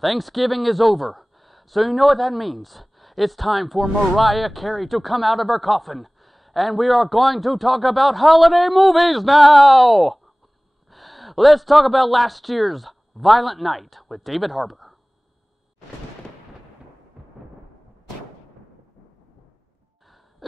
Thanksgiving is over. So you know what that means. It's time for Mariah Carey to come out of her coffin. And we are going to talk about holiday movies now. Let's talk about last year's Violent Night with David Harbour.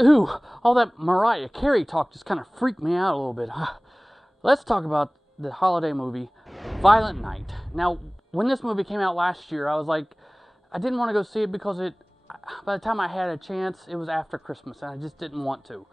Ooh, all that Mariah Carey talk just kind of freaked me out a little bit. Let's talk about the holiday movie Violent Night. Now, when this movie came out last year, I was like, I didn't want to go see it because it, by the time I had a chance, it was after Christmas, and I just didn't want to.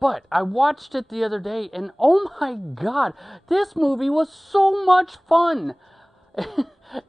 But I watched it the other day, and oh my god, this movie was so much fun.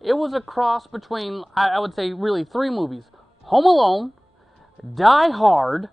it was a cross between, I would say, really three movies Home Alone, Die Hard,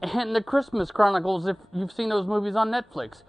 and The Christmas Chronicles, if you've seen those movies on Netflix.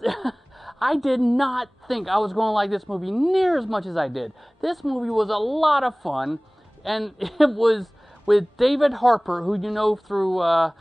I did not think I was going to like this movie near as much as I did. This movie was a lot of fun, and it was with David Harbour, who you know through uh,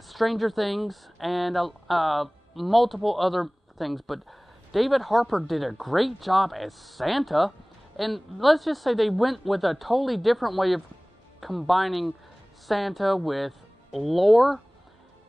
Stranger Things and uh, uh, multiple other things. But David Harbour did a great job as Santa, and let's just say they went with a totally different way of combining Santa with lore,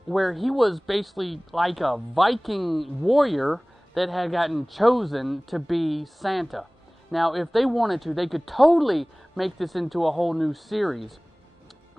where he was basically like a Viking warrior that had gotten chosen to be Santa. Now, if they wanted to, they could totally make this into a whole new series.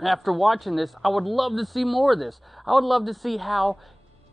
After watching this, I would love to see more of this. I would love to see how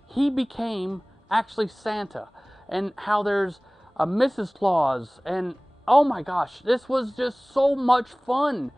he became actually Santa and how there's a Mrs. Claus. And oh my gosh, this was just so much fun.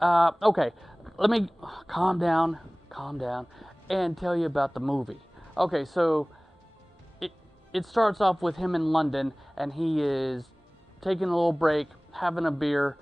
Uh, okay, let me calm down, calm down, and tell you about the movie. Okay, so it starts off with him in London and he is taking a little break, having a beer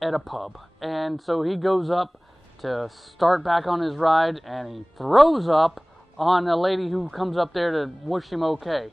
at a pub. And so he goes up to start back on his ride and he throws up on a lady who comes up there to wish him okay.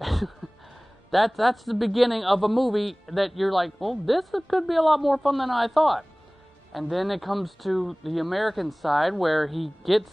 that that's the beginning of a movie that you're like, well, this could be a lot more fun than I thought. And then it comes to the American side where he gets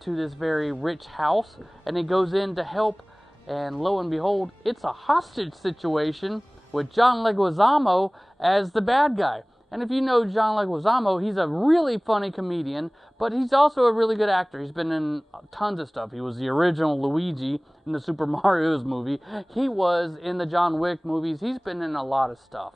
to this very rich house and he goes in to help and lo and behold, it's a hostage situation with John Leguizamo as the bad guy. And if you know John Leguizamo, he's a really funny comedian, but he's also a really good actor. He's been in tons of stuff. He was the original Luigi in the Super Mario's movie. He was in the John Wick movies. He's been in a lot of stuff.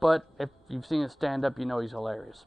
But if you've seen his stand up, you know he's hilarious.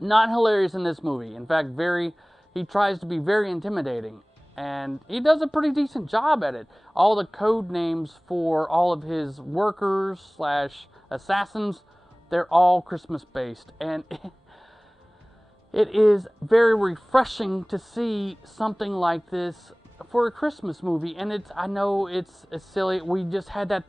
Not hilarious in this movie. In fact, very he tries to be very intimidating and he does a pretty decent job at it. All the code names for all of his workers slash assassins, they're all Christmas based, and it is very refreshing to see something like this for a Christmas movie. And it's I know it's, it's silly. We just had that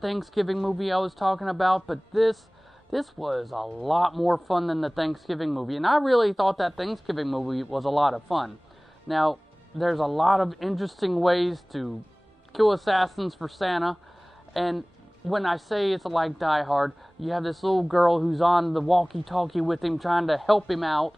Thanksgiving movie I was talking about, but this this was a lot more fun than the Thanksgiving movie, and I really thought that Thanksgiving movie was a lot of fun. Now, there's a lot of interesting ways to kill assassins for Santa. And when I say it's like Die Hard, you have this little girl who's on the walkie talkie with him trying to help him out.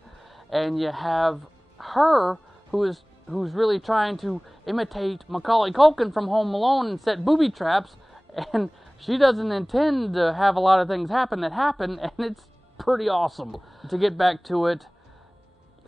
And you have her who is who's really trying to imitate Macaulay Culkin from Home Alone and set booby traps. And she doesn't intend to have a lot of things happen that happen. And it's pretty awesome. To get back to it,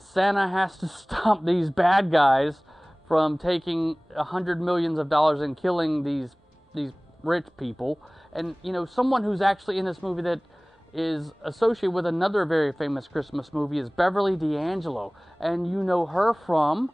Santa has to stop these bad guys from taking a hundred millions of dollars and killing these these rich people. And you know, someone who's actually in this movie that is associated with another very famous Christmas movie is Beverly D'Angelo, and you know her from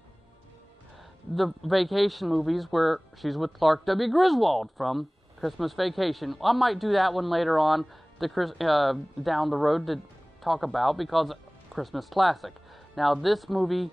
the vacation movies where she's with Clark W. Griswold from Christmas Vacation. I might do that one later on, the uh, down the road to talk about because Christmas classic. Now, this movie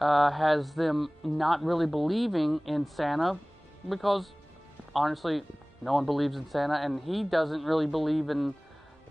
uh, has them not really believing in Santa because, honestly, no one believes in Santa, and he doesn't really believe in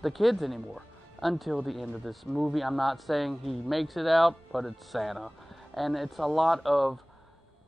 the kids anymore until the end of this movie. I'm not saying he makes it out, but it's Santa. And it's a lot of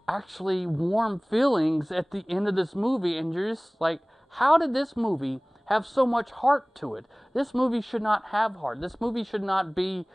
actually warm feelings at the end of this movie, and you're just like, how did this movie have so much heart to it? This movie should not have heart. This movie should not be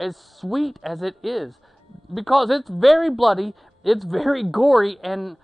as sweet as it is because it's very bloody, it's very gory, and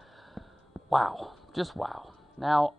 wow, just wow. Now,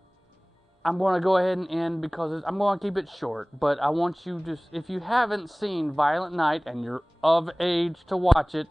I'm going to go ahead and end because I'm going to keep it short. But I want you just, if you haven't seen Violent Night and you're of age to watch it,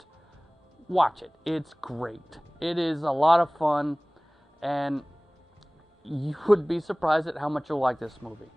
watch it. It's great. It is a lot of fun, and you would be surprised at how much you'll like this movie.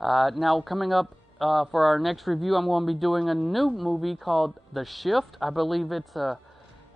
Uh, now, coming up uh, for our next review, I'm going to be doing a new movie called The Shift. I believe it's a,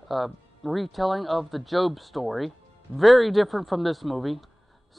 a retelling of the Job story. Very different from this movie.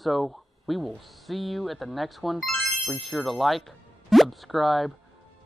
So, we will see you at the next one. Be sure to like, subscribe,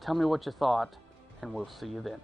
tell me what you thought, and we'll see you then.